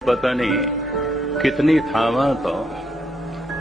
ਪਤਾ ਨਹੀਂ ਕਿਤਨੀ ਥਾਵਾਂ ਤੋਂ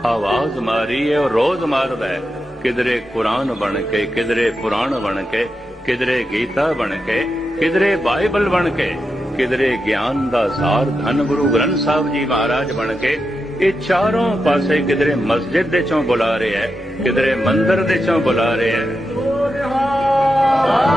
ਆਵਾਜ਼ ਮਾਰੀ ਹੈ ਔਰ ਰੋਜ਼ ਮਾਰਦਾ ਹੈ ਕਿਧਰੇ ਕੁਰਾਨ ਬਣ ਕੇ, ਕਿਧਰੇ ਪੁਰਾਣ ਬਣ ਕੇ, ਕਿਧਰੇ ਗੀਤਾ ਬਣ ਕੇ, ਕਿਧਰੇ ਬਾਈਬਲ ਬਣ ਕੇ, ਕਿਧਰੇ ਗਿਆਨ ਦਾ ਸਾਰ ਧੰਨ ਗੁਰੂ ਗ੍ਰੰਥ ਸਾਹਿਬ ਜੀ ਮਹਾਰਾਜ ਬਣ ਕੇ, ਇਹ ਚਾਰੋਂ ਪਾਸੇ ਕਿਧਰੇ ਮਸਜਿਦ ਦੇ ਚੋਂ ਬੁਲਾ ਰਿਹਾ ਹੈ ਕਿਧਰੇ ਮੰਦਰ ਦੇ ਚੋਂ ਬੁਲਾ ਰਿਹਾ ਹੈ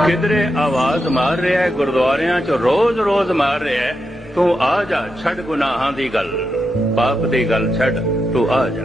ਕਿਧਰੇ ਆਵਾਜ਼ ਮਾਰ ਰਿਹਾ ਹੈ ਗੁਰਦੁਆਰਿਆਂ 'ਚ ਰੋਜ਼-ਰੋਜ਼ ਮਾਰ ਰਿਹਾ ਹੈ ਤੂੰ ਆ ਜਾ, ਛੱਡ ਗੁਨਾਹਾਂ ਦੀ ਗੱਲ। ਪਾਪ ਦੀ ਗੱਲ ਛੱਡ, ਤੂੰ ਆ ਜਾ।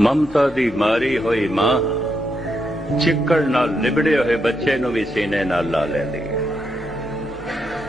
ਮਮਤਾ ਦੀ ਮਾਰੀ ਹੋਈ ਮਾਂ ਚਿੱਕੜ ਨਾਲ ਲਿਬੜੇ ਹੋਏ ਬੱਚੇ ਨੂੰ ਵੀ ਸੀਨੇ ਨਾਲ ਲਾ ਲੈਂਦੀ ਹੈ।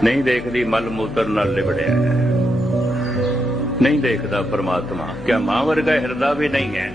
ਨਹੀਂ ਦੇਖਦੀ ਮਲ ਮੂਤਰ ਨਾਲ ਲਿਬੜਿਆ ਨਹੀਂ ਦੇਖਦਾ ਪਰਮਾਤਮਾ ਕਿ ਮਾਂ ਵਰਗਾ ਹਿਰਦਾ ਵੀ ਨਹੀਂ ਹੈ।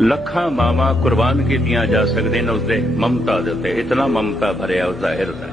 ਲੱਖਾਂ ਮਾਵਾਂ ਕੁਰਬਾਨ ਕੀਤੀਆਂ ਜਾ ਸਕਦੀਆਂ ਨੇ ਉਸਦੇ ਮਮਤਾ ਦੇ ਉੱਤੇ। ਇਤਨਾ ਮਮਤਾ ਭਰਿਆ ਉਸਦਾ ਹਿਰਦਾ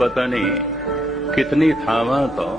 ਪਤਾ ਨਹੀਂ ਕਿਤਨੀ ਥਾਵਾਂ ਤੋਂ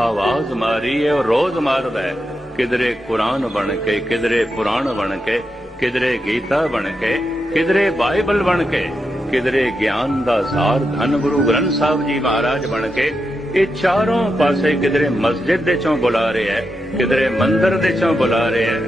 ਆਵਾਜ਼ ਮਾਰੀ ਹੈ ਔਰ ਰੋਜ਼ ਮਾਰਦਾ ਹੈ। ਕਿਧਰੇ ਕੁਰਾਨ ਬਣ ਕੇ, ਕਿਧਰੇ ਪੁਰਾਣ ਬਣ ਕੇ, ਕਿਧਰੇ ਗੀਤਾ ਬਣ ਕੇ, ਕਿਧਰੇ ਬਾਈਬਲ ਬਣ ਕੇ, ਕਿਧਰੇ ਗਿਆਨ ਦਾ ਸਾਰ ਧੰਨ ਗੁਰੂ ਗ੍ਰੰਥ ਸਾਹਿਬ ਜੀ ਮਹਾਰਾਜ ਬਣ ਕੇ, ਇਹ ਚਾਰੋਂ ਪਾਸੇ ਕਿਧਰੇ ਮਸਜਿਦ ਦੇ ਚੋਂ ਬੁਲਾ ਰਿਹਾ ਹੈ, ਕਿਧਰੇ ਮੰਦਰ ਦੇ ਚੋਂ ਬੁਲਾ ਰਿਹਾ ਹੈ।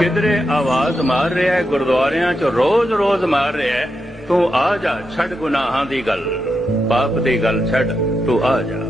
ਕਿਧਰੇ ਆਵਾਜ਼ ਮਾਰ ਰਿਹਾ ਹੈ, ਗੁਰਦੁਆਰਿਆਂ 'ਚ ਰੋਜ਼-ਰੋਜ਼ ਮਾਰ ਰਿਹਾ ਹੈ। ਤੂੰ ਆ ਜਾ ਛੱਡ ਗੁਨਾਹਾਂ ਦੀ ਗੱਲ। ਪਾਪ ਦੀ ਗੱਲ ਛੱਡ ਤੂੰ ਆ ਜਾ।